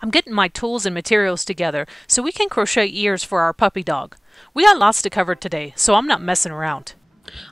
I'm getting my tools and materials together so we can crochet ears for our puppy dog. We got lots to cover today, so I'm not messing around.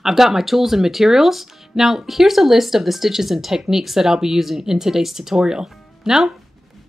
I've got my tools and materials. Now, here's a list of the stitches and techniques that I'll be using in today's tutorial. Now,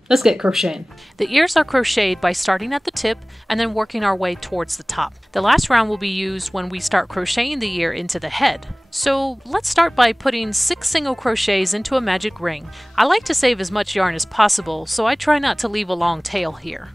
let's get crocheting. The ears are crocheted by starting at the tip and then working our way towards the top. The last round will be used when we start crocheting the ear into the head. So let's start by putting 6 single crochets into a magic ring. I like to save as much yarn as possible, so I try not to leave a long tail here.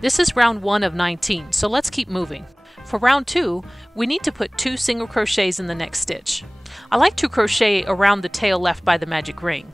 This is round 1 of 19, so let's keep moving. For round 2, we need to put 2 single crochets in the next stitch. I like to crochet around the tail left by the magic ring.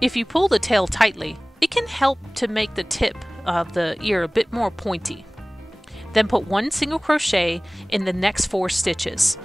If you pull the tail tightly, it can help to make the tip of the ear a bit more pointy. Then put one single crochet in the next four stitches.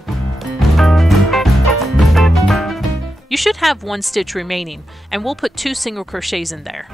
You should have one stitch remaining, and we'll put two single crochets in there.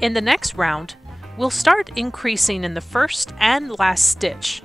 In the next round, we'll start increasing in the first and last stitch.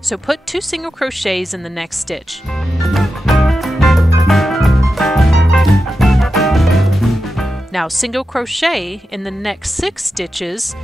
So put two single crochets in the next stitch. Now single crochet in the next six stitches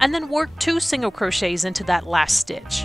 and then work two single crochets into that last stitch.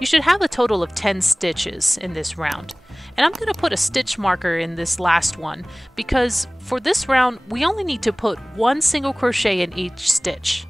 You should have a total of 10 stitches in this round. And I'm going to put a stitch marker in this last one because for this round we only need to put one single crochet in each stitch.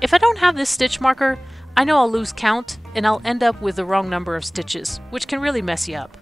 If I don't have this stitch marker, I know I'll lose count and I'll end up with the wrong number of stitches, which can really mess you up.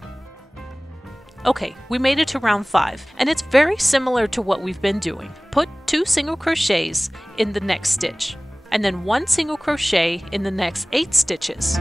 Okay, we made it to round 5, and it's very similar to what we've been doing. Put two single crochets in the next stitch and then one single crochet in the next 8 stitches.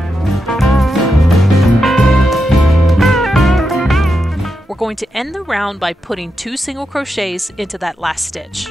We're going to end the round by putting two single crochets into that last stitch.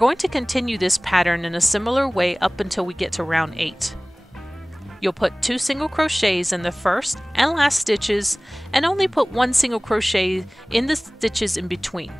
Going to continue this pattern in a similar way up until we get to round 8. You'll put two single crochets in the first and last stitches and only put one single crochet in the stitches in between.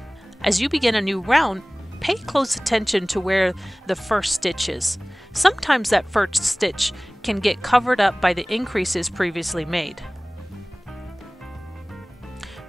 As you begin a new round, pay close attention to where the first stitch is. Sometimes that first stitch can get covered up by the increases previously made.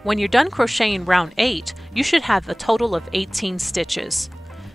When you're done crocheting round 8, you should have a total of 18 stitches.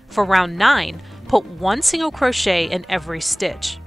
For round 9, put one single crochet in every stitch.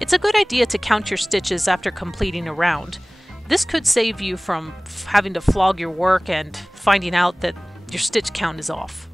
It's a good idea to count your stitches after completing a round. This could save you from having to frog your work and finding out that your stitch count is off.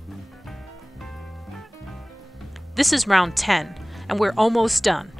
This is round 10 and we're almost done.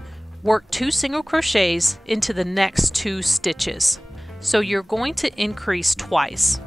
Work two single crochets into the next two stitches. So you're going to increase twice.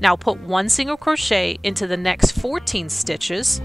Now put one single crochet into the next 14 stitches.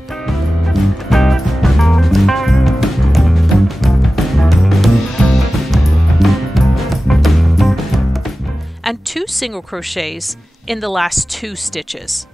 and two single crochets in the last two stitches.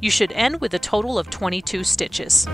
You should end with a total of 22 stitches.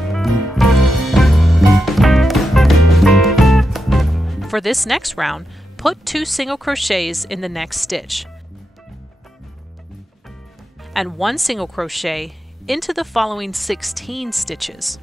For this next round, put two single crochets in the next stitch and one single crochet into the following 16 stitches.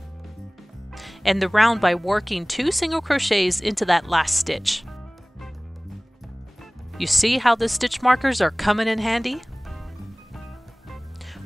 End the round by working two single crochets into that last stitch. You see how the stitch markers are coming in handy?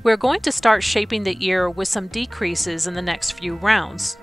We're going to start shaping the ear with some decreases in the next few rounds.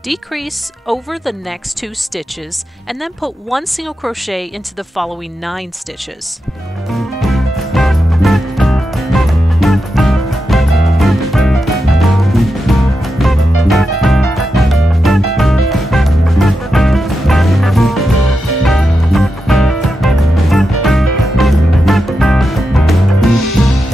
Decrease over the next two stitches and then put one single crochet into the following nine stitches.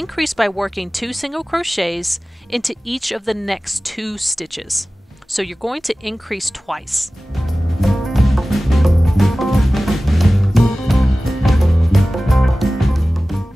Increase by working two single crochets into each of the next two stitches. So you're going to increase twice.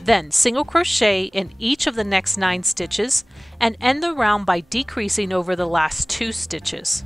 Then single crochet in each of the next 9 stitches and end the round by decreasing over the last 2 stitches.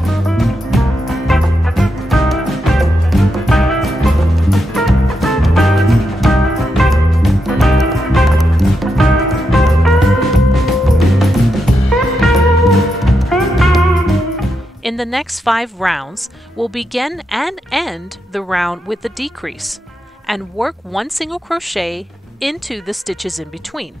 In the next five rounds, we'll begin and end the round with a decrease and work one single crochet into the stitches in between.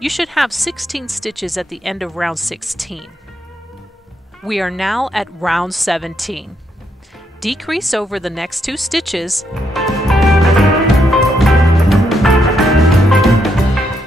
You should have 16 stitches at the end of round 16. We are now at round 17. Decrease over the next two stitches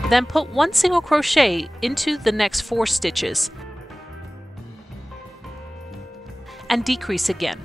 then put one single crochet into the next four stitches and decrease again.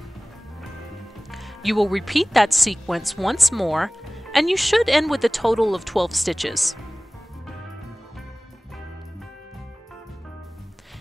You will repeat that sequence once more and you should end with a total of 12 stitches.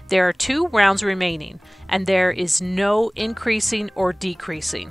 There are two rounds remaining and there is no increasing or decreasing.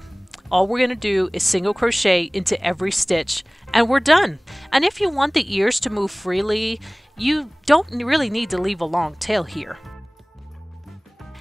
All we're going to do is single crochet into every stitch and we're done. And if you want the ears to move freely, you don't really need to leave a long tail here.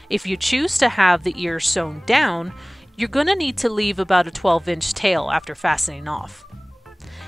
If you choose to have the ears sewn down, you're going to need to leave about a 12 inch tail after fastening off.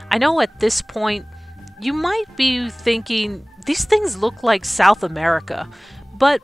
I know at this point you might be thinking these things look like South America, but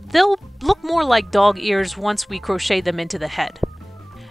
they'll look more like dog ears once we crochet them into the head.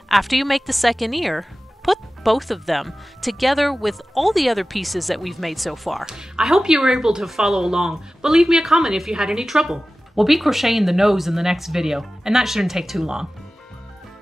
After you make the second ear, put both of them together with all the other pieces that we've made so far. I hope you were able to follow along, but leave me a comment if you had any trouble. We'll be crocheting the nose in the next video, and that shouldn't take too long.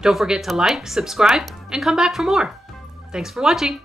Don't forget to like, subscribe, and come back for more. Thanks for watching!